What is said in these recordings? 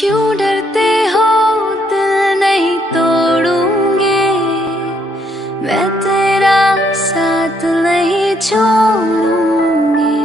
क्यों डरते हो? दिल नहीं तोड़ूँगे। मैं तेरा साथ नहीं छोड़ूँगी।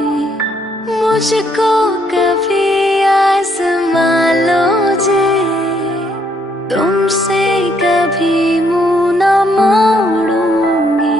मुझको कभी आसमा लो जे तुमसे कभी मुँह न मोड़ूँगी।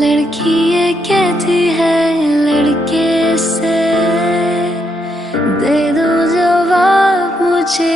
लड़की ये कहती है, लड़के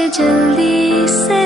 जल्दी से।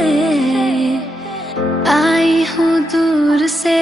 आई हूँ दूर से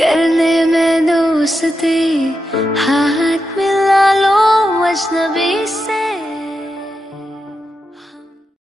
करने में दोस्ती हाथ